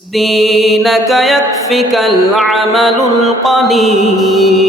دينك يكفك العمل القليل.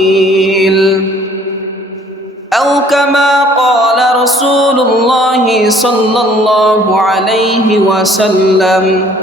أو كما قال رسول الله صلى الله عليه وسلم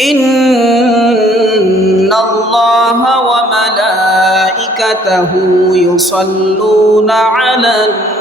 إن الله وملائكته يصلون على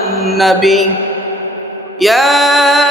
النبي. يا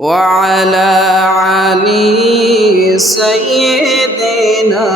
وعلى علي سيدنا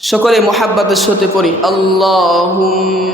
সকলে মোহাব্বতের সাথে পড়ি আল্লাহুম্মা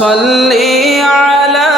সাল্লি আলা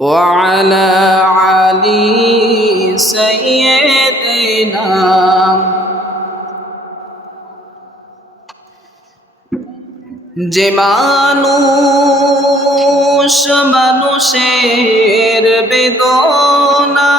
وعلى علي سيدنا যে মানুষ মানুষের বেদনা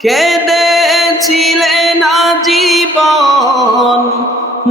কেঁদেছিলেন জীবন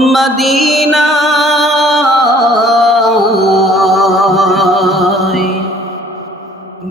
মদিনা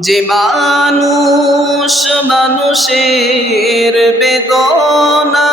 যে মানুষ মানুষের বেদনা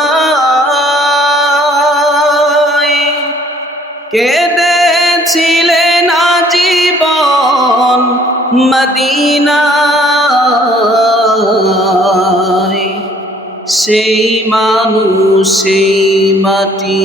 সেই মানুষ, সেই মাটি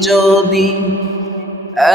যদি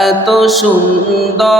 এত সুন্দর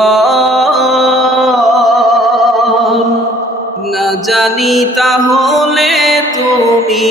না জানি তাহলে তুমি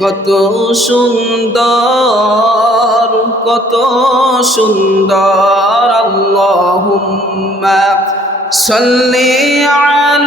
কত সুন্দর কত সুন্দর। আল্লাহুম্মা সাল্লি আলা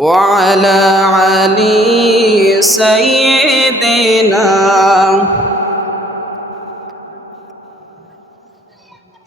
وعلى علي سيدنا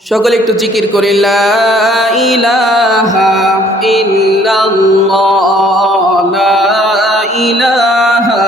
সকলে একটু জিকির করে লা ইলাহা ইল্লাল্লাহ লা ইলাহা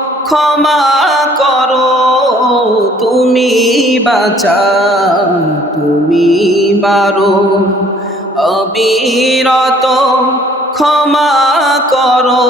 ক্ষমা করো, তুমি বাঁচাও, তুমি মারো। অবিরত ক্ষমা করো,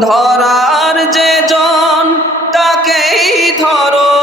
ধরার যে জন তাকেই ধরো,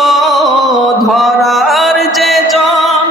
ধরার যে জন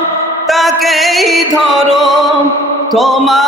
তাকেই ধরো। তোমার